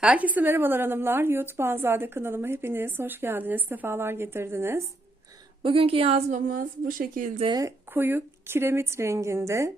Herkese merhabalar hanımlar. YouTube Anzade kanalıma hepiniz hoş geldiniz, sefalar getirdiniz. Bugünkü yazmamız bu şekilde koyu kiremit renginde.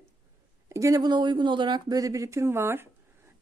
Gene buna uygun olarak böyle bir ipim var.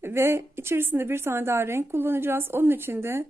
Ve içerisinde bir tane daha renk kullanacağız. Onun için de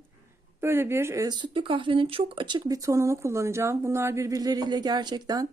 böyle bir e, sütlü kahvenin çok açık bir tonunu kullanacağım. Bunlar birbirleriyle gerçekten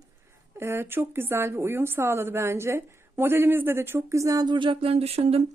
e, çok güzel bir uyum sağladı bence. Modelimizde de çok güzel duracaklarını düşündüm.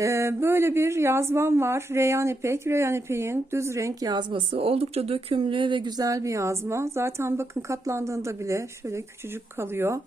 Ee, böyle bir yazmam var. Reyhan İpek. Reyhan İpek'in düz renk yazması. Oldukça dökümlü ve güzel bir yazma. Zaten bakın katlandığında bile şöyle küçücük kalıyor.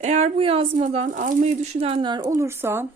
Eğer bu yazmadan almayı düşünenler olursa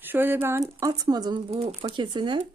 şöyle ben atmadım bu paketini.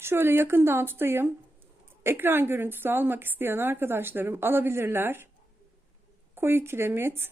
Şöyle yakından tutayım. Ekran görüntüsü almak isteyen arkadaşlarım alabilirler. Koyu kiremit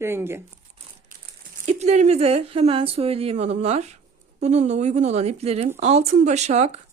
rengi. İplerimi de hemen söyleyeyim hanımlar. Bununla uygun olan iplerim altın başak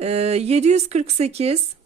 748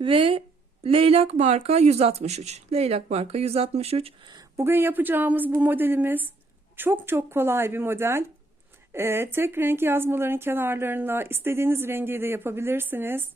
ve leylak marka 163. Leylak marka 163. Bugün yapacağımız bu modelimiz çok çok kolay bir model. Ee, tek renk yazmaların kenarlarına istediğiniz rengi de yapabilirsiniz.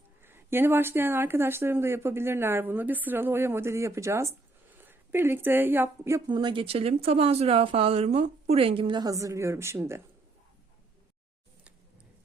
Yeni başlayan arkadaşlarım da yapabilirler bunu. Bir sıralı oya modeli yapacağız. Birlikte yap, yapımına geçelim. Taban zürafalarımı bu rengimle hazırlıyorum şimdi.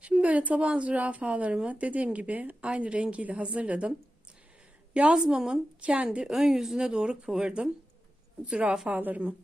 Şimdi böyle taban zürafalarımı dediğim gibi aynı rengiyle hazırladım. Yazmamın kendi ön yüzüne doğru kıvırdım zürafalarımı.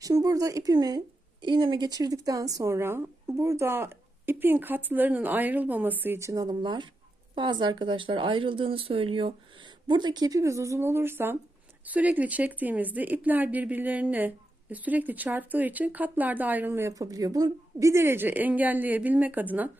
Şimdi burada ipimi iğneme geçirdikten sonra burada ipin katlarının ayrılmaması için hanımlar bazı arkadaşlar ayrıldığını söylüyor. Buradaki ipimiz uzun olursa Sürekli çektiğimizde ipler birbirlerine sürekli çarptığı için katlarda ayrılma yapabiliyor. Bunu bir derece engelleyebilmek adına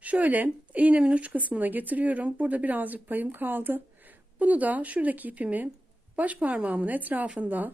şöyle iğnemin uç kısmına getiriyorum. Burada birazcık payım kaldı. Bunu da şuradaki ipimi baş parmağımın etrafında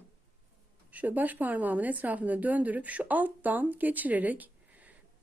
şu baş parmağımın etrafında döndürüp şu alttan geçirerek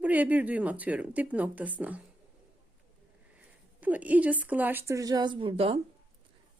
buraya bir düğüm atıyorum dip noktasına. Bunu iyice sıkılaştıracağız buradan.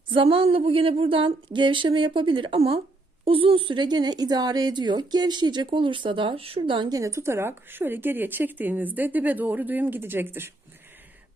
Zamanla bu gene buradan gevşeme yapabilir ama uzun süre gene idare ediyor. Gevşeyecek olursa da şuradan gene tutarak şöyle geriye çektiğinizde dibe doğru düğüm gidecektir.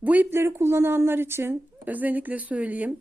Bu ipleri kullananlar için özellikle söyleyeyim.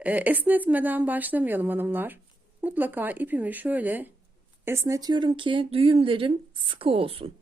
E, esnetmeden başlamayalım hanımlar. Mutlaka ipimi şöyle esnetiyorum ki düğümlerim sıkı olsun.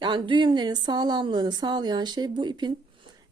Yani düğümlerin sağlamlığını sağlayan şey bu ipin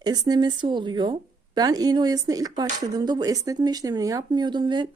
esnemesi oluyor. Ben iğne oyasına ilk başladığımda bu esnetme işlemini yapmıyordum ve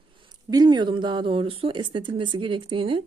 bilmiyordum daha doğrusu esnetilmesi gerektiğini.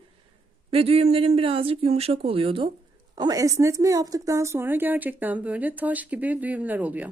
Ve düğümlerim birazcık yumuşak oluyordu. Ama esnetme yaptıktan sonra gerçekten böyle taş gibi düğümler oluyor.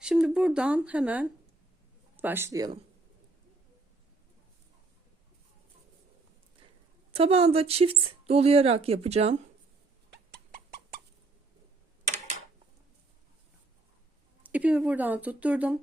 Şimdi buradan hemen başlayalım. Tabanda çift dolayarak yapacağım. İpimi buradan tutturdum.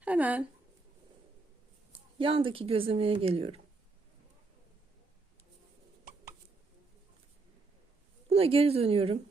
Hemen yandaki gözlemeye geliyorum. Buna geri dönüyorum.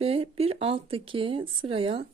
Ve bir alttaki sıraya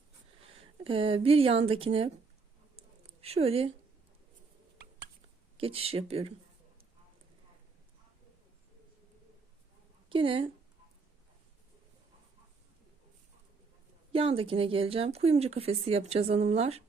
e, bir yandakine şöyle geçiş yapıyorum. Yine Yandakine geleceğim. Kuyumcu kafesi yapacağız hanımlar.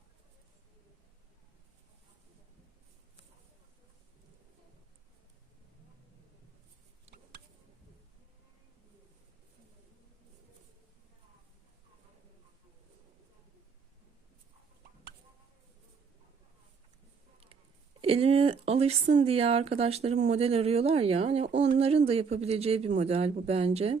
Elime alışsın diye arkadaşlarım model arıyorlar ya. Hani onların da yapabileceği bir model bu bence.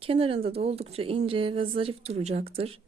Kenarında da oldukça ince ve zarif duracaktır.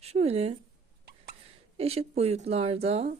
Şöyle eşit boyutlarda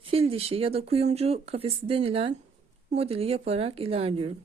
fil dişi ya da kuyumcu kafesi denilen modeli yaparak ilerliyorum.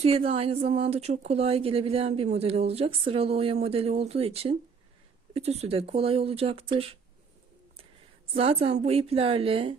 Ütüye de aynı zamanda çok kolay gelebilen bir model olacak. Sıralı oya modeli olduğu için ütüsü de kolay olacaktır. Zaten bu iplerle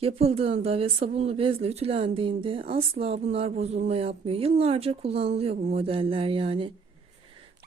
yapıldığında ve sabunlu bezle ütülendiğinde asla bunlar bozulma yapmıyor. Yıllarca kullanılıyor bu modeller yani.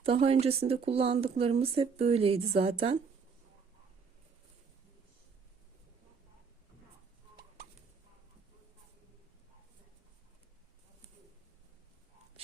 Daha öncesinde kullandıklarımız hep böyleydi zaten.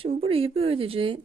Şimdi burayı böylece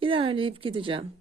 ilerleyip gideceğim.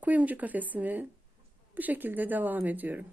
Kuyumcu kafesimi bu şekilde devam ediyorum.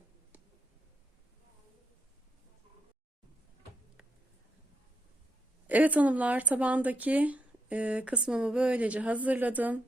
Evet hanımlar tabandaki e, kısmımı böylece hazırladım.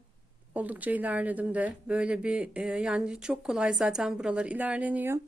Oldukça ilerledim de böyle bir e, yani çok kolay zaten buralar ilerleniyor.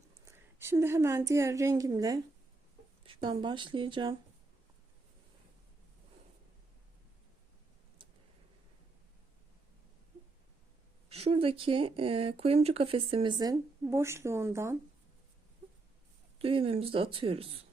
Şimdi hemen diğer rengimle şuradan başlayacağım. Şuradaki e, kuyumcu kafesimizin boşluğundan düğümümüzü atıyoruz.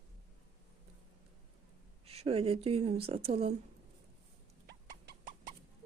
Şöyle düğümümüzü atalım.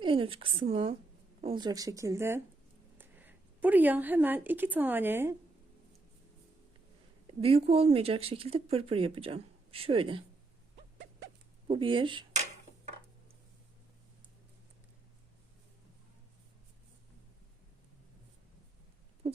En uç kısmı olacak şekilde. Buraya hemen iki tane büyük olmayacak şekilde pırpır yapacağım. Şöyle. Bu bir.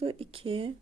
Bu da iki.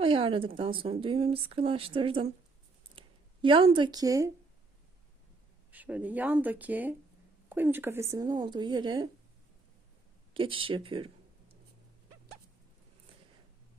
Ayarladıktan sonra düğümümü sıkılaştırdım. Yandaki şöyle yandaki kuyumcu kafesimin olduğu yere geçiş yapıyorum.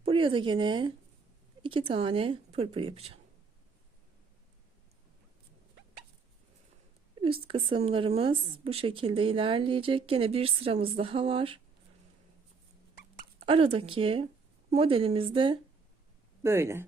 Buraya da gene iki tane pırpır yapacağım. Üst kısımlarımız bu şekilde ilerleyecek. Gene bir sıramız daha var. Aradaki modelimiz de böyle.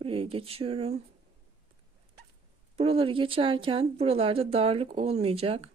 Buraya geçiyorum. Buraları geçerken buralarda darlık olmayacak.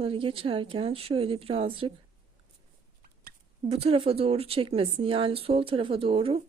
Buraları geçerken şöyle birazcık bu tarafa doğru çekmesin. Yani sol tarafa doğru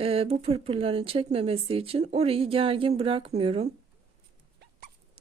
e, bu pırpırların çekmemesi için orayı gergin bırakmıyorum.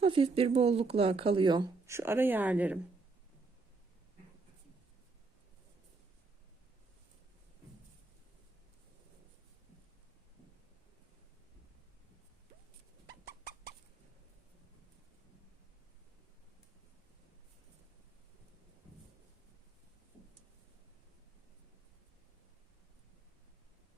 Hafif bir bollukla kalıyor şu ara yerlerim.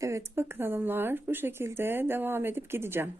Evet bakın hanımlar bu şekilde devam edip gideceğim.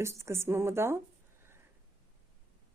Üst kısmımı da.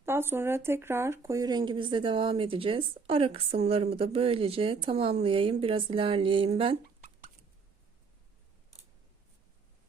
Daha sonra tekrar koyu rengimizle devam edeceğiz. Ara kısımlarımı da böylece tamamlayayım. Biraz ilerleyeyim ben.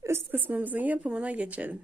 Üst kısmımızın yapımına geçelim.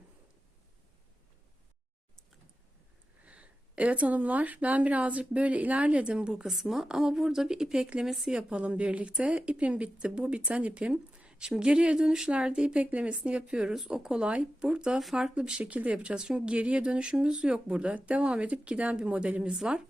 Evet hanımlar ben birazcık böyle ilerledim bu kısmı ama burada bir ip eklemesi yapalım birlikte. İpim bitti bu biten ipim. Şimdi geriye dönüşlerde ip eklemesini yapıyoruz. O kolay. Burada farklı bir şekilde yapacağız. Çünkü geriye dönüşümüz yok burada. Devam edip giden bir modelimiz var.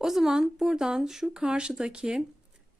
O zaman buradan şu karşıdaki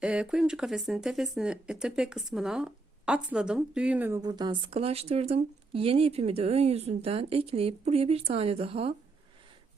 e, kuyumcu kafesinin tepesini, e, tepe kısmına atladım. Düğümümü buradan sıkılaştırdım. Yeni ipimi de ön yüzünden ekleyip buraya bir tane daha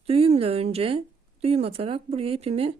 düğümle önce düğüm atarak buraya ipimi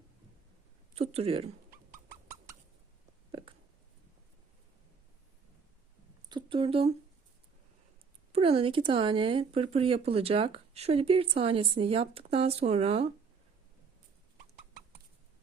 tutturuyorum. Tutturdum. Buranın iki tane pırpır yapılacak. Şöyle bir tanesini yaptıktan sonra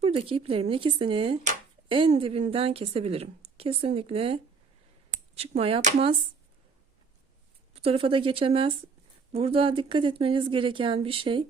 buradaki iplerimin ikisini en dibinden kesebilirim. Kesinlikle çıkma yapmaz. Bu tarafa da geçemez. Burada dikkat etmeniz gereken bir şey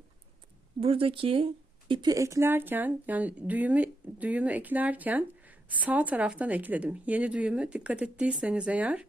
buradaki ipi eklerken yani düğümü düğümü eklerken sağ taraftan ekledim. Yeni düğümü dikkat ettiyseniz eğer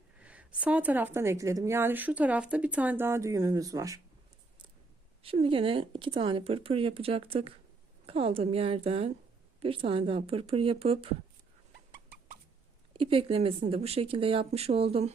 sağ taraftan ekledim. Yani şu tarafta bir tane daha düğümümüz var. Şimdi gene iki tane pırpır yapacaktık. Kaldığım yerden bir tane daha pırpır yapıp ip eklemesini de bu şekilde yapmış oldum.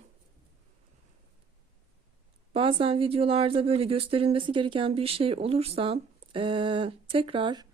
Bazen videolarda böyle gösterilmesi gereken bir şey olursa e, tekrar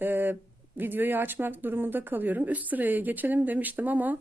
e, videoyu açmak durumunda kalıyorum. Üst sıraya geçelim demiştim ama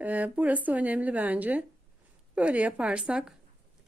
e, burası önemli bence. Böyle yaparsak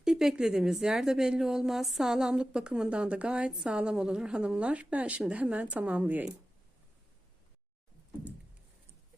ip eklediğimiz yerde belli olmaz. Sağlamlık bakımından da gayet sağlam olur hanımlar. Ben şimdi hemen tamamlayayım.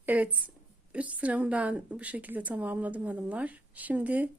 Evet üst sıramı ben bu şekilde tamamladım hanımlar. Şimdi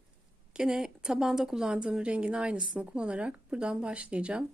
gene tabanda kullandığım rengin aynısını kullanarak buradan başlayacağım.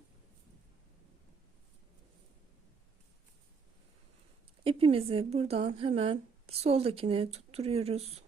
İpimizi buradan hemen soldakine tutturuyoruz.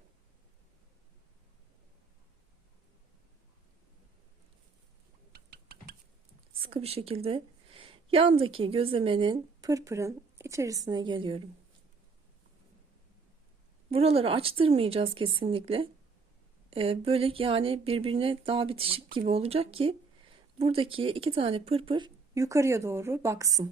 Sıkı bir şekilde yandaki gözlemenin pırpırın içerisine geliyorum. Buraları açtırmayacağız kesinlikle. Ee, böyle yani birbirine daha bitişik gibi olacak ki buradaki iki tane pırpır yukarıya doğru baksın.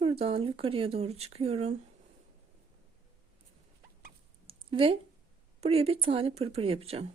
Buradan yukarıya doğru çıkıyorum. Ve buraya bir tane pırpır yapacağım.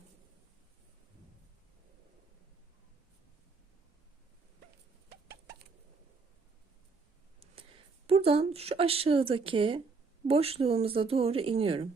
Buradan şu aşağıdaki boşluğumuza doğru iniyorum.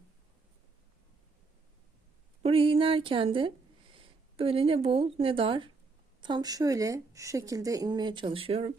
Buraya inerken de böyle ne bol ne dar tam şöyle şu şekilde inmeye çalışıyorum.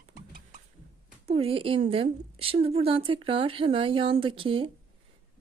Buraya indim. Şimdi buradan tekrar hemen yandaki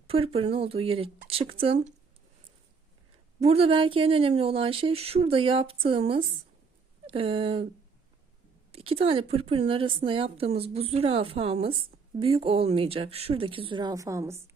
pırpırın olduğu yere çıktım. Burada belki en önemli olan şey şurada yaptığımız e, iki tane pırpırın arasında yaptığımız bu zürafamız büyük olmayacak. Şuradaki zürafamız.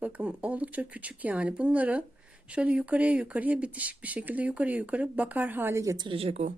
Bakın oldukça küçük yani. Bunları şöyle yukarıya yukarıya bitişik bir şekilde yukarıya yukarı bakar hale getirecek o.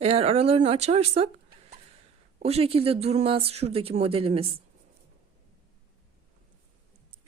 Eğer aralarını açarsak o şekilde durmaz şuradaki modelimiz.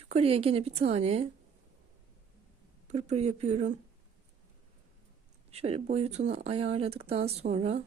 Yukarıya yine bir tane pırpır yapıyorum. Şöyle boyutunu ayarladıktan sonra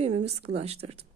düğümümü sıkılaştırdım.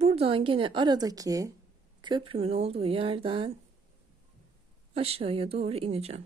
Buradan gene aradaki köprümün olduğu yerden aşağıya doğru ineceğim.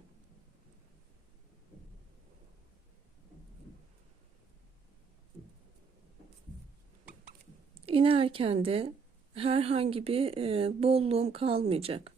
İnerken de herhangi bir e, bolluğum kalmayacak.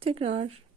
Tekrar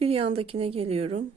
bir yandakine geliyorum.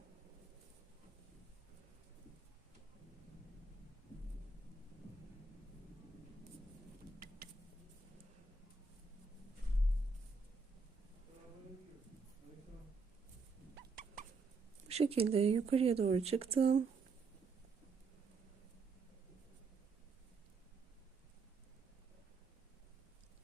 Bu şekilde yukarıya doğru çıktım.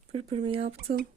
Pırpırımı yaptım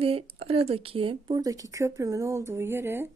ve aradaki buradaki köprümün olduğu yere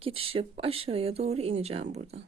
geçiş yapıp aşağıya doğru ineceğim buradan.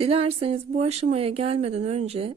Dilerseniz bu aşamaya gelmeden önce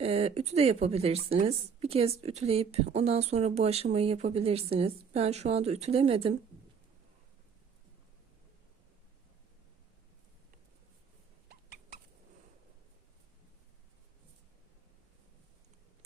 e, ütü de yapabilirsiniz. Bir kez ütüleyip ondan sonra bu aşamayı yapabilirsiniz. Ben şu anda ütülemedim.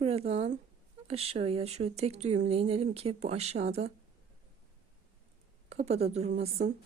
Buradan aşağıya şöyle tek düğümle inelim ki bu aşağıda kafada durmasın.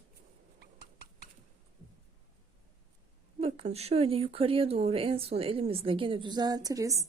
Bakın şöyle yukarıya doğru en son elimizle gene düzeltiriz.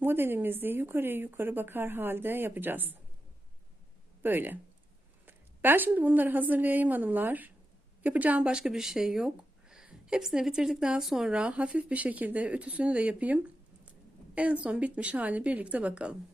Modelimizi yukarıya yukarı bakar halde yapacağız. Böyle. Ben şimdi bunları hazırlayayım hanımlar. Yapacağım başka bir şey yok. Hepsini bitirdikten sonra hafif bir şekilde ütüsünü de yapayım. En son bitmiş halini birlikte bakalım.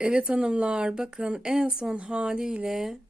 Evet hanımlar bakın en son haliyle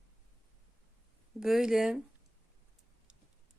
böyle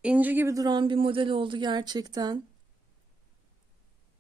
inci gibi duran bir model oldu gerçekten.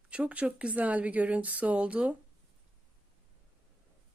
Çok çok güzel bir görüntüsü oldu.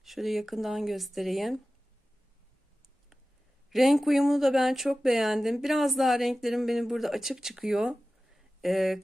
Şöyle yakından göstereyim. Renk uyumunu da ben çok beğendim. Biraz daha renklerim benim burada açık çıkıyor. Ee,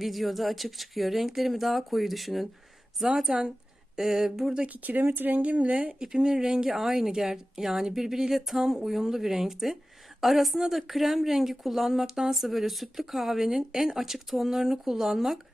videoda açık çıkıyor. Renklerimi daha koyu düşünün. Zaten e, buradaki kiremit rengimle ipimin rengi aynı. Ger yani birbiriyle tam uyumlu bir renkti. Arasına da krem rengi kullanmaktansa böyle sütlü kahvenin en açık tonlarını kullanmak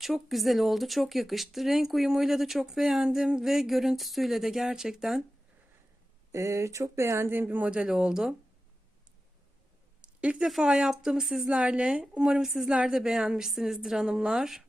çok güzel oldu. Çok yakıştı. Renk uyumuyla da çok beğendim ve görüntüsüyle de gerçekten e, çok beğendiğim bir model oldu. İlk defa yaptığımı sizlerle. Umarım sizler de beğenmişsinizdir hanımlar.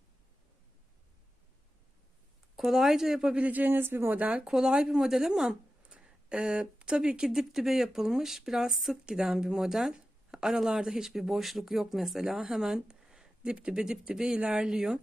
Kolayca yapabileceğiniz bir model. Kolay bir model ama e, tabii ki dip dibe yapılmış. Biraz sık giden bir model. Aralarda hiçbir boşluk yok mesela. Hemen dip dibe dip dibe ilerliyor.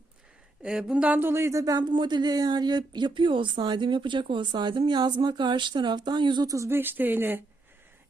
E, bundan dolayı da ben bu modeli eğer yap yapıyor olsaydım, yapacak olsaydım yazma karşı taraftan 135 TL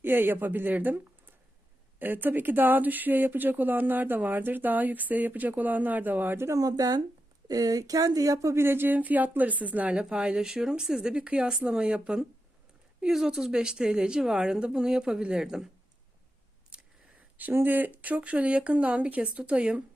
yapabilirdim. E, tabii ki daha düşüğe yapacak olanlar da vardır. Daha yükseğe yapacak olanlar da vardır. Ama ben e, kendi yapabileceğim fiyatları sizlerle paylaşıyorum. Siz de bir kıyaslama yapın. 135 TL civarında bunu yapabilirdim. Şimdi çok şöyle yakından bir kez tutayım.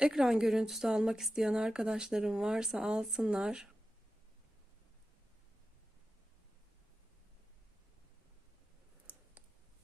Ekran görüntüsü almak isteyen arkadaşlarım varsa alsınlar.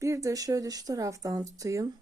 Bir de şöyle şu taraftan tutayım.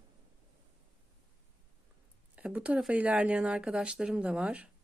E, bu tarafa ilerleyen arkadaşlarım da var.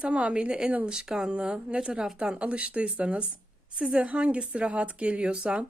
Tamamıyla el alışkanlığı ne taraftan alıştıysanız size hangisi rahat geliyorsa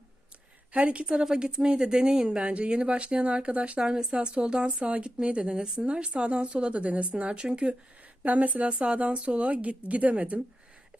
her iki tarafa gitmeyi de deneyin bence. Yeni başlayan arkadaşlar mesela soldan sağa gitmeyi de denesinler. Sağdan sola da denesinler. Çünkü ben mesela sağdan sola gidemedim.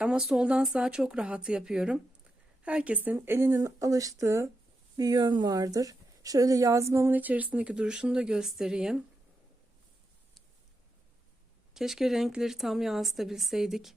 Ama soldan sağa çok rahat yapıyorum. Herkesin elinin alıştığı bir yön vardır. Şöyle yazmamın içerisindeki duruşunu da göstereyim. Keşke renkleri tam yansıtabilseydik.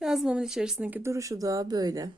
Yazmamın içerisindeki duruşu da böyle.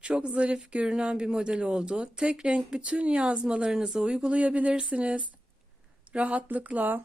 Çok zarif görünen bir model oldu. Tek renk bütün yazmalarınızı uygulayabilirsiniz. Rahatlıkla.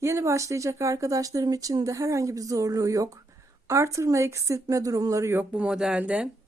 Yeni başlayacak arkadaşlarım için de herhangi bir zorluğu yok. Artırma eksiltme durumları yok bu modelde.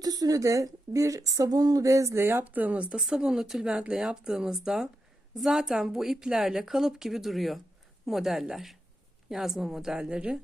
Ütüsünü de bir sabunlu bezle yaptığımızda, sabunlu tülbentle yaptığımızda zaten bu iplerle kalıp gibi duruyor modeller. Yazma modelleri.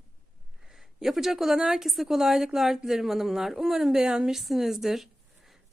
Yapacak olan herkese kolaylıklar dilerim hanımlar. Umarım beğenmişsinizdir.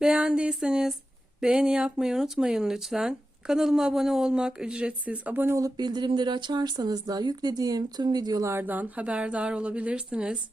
Beğendiyseniz beğeni yapmayı unutmayın lütfen. Kanalıma abone olmak ücretsiz. Abone olup bildirimleri açarsanız da yüklediğim tüm videolardan haberdar olabilirsiniz.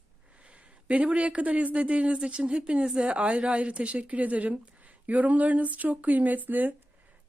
Beni buraya kadar izlediğiniz için hepinize ayrı ayrı teşekkür ederim. Yorumlarınız çok kıymetli.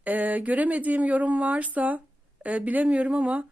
Ee, göremediğim yorum varsa e, bilemiyorum ama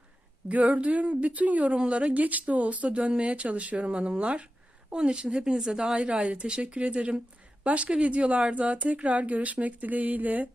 gördüğüm bütün yorumlara geç de olsa dönmeye çalışıyorum hanımlar. Onun için hepinize de ayrı ayrı teşekkür ederim. Başka videolarda tekrar görüşmek dileğiyle.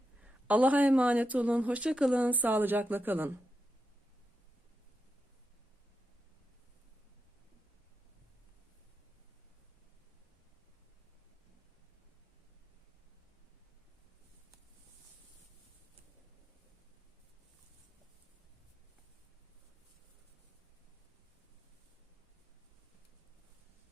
Allah'a emanet olun. Hoşça kalın. Sağlıcakla kalın.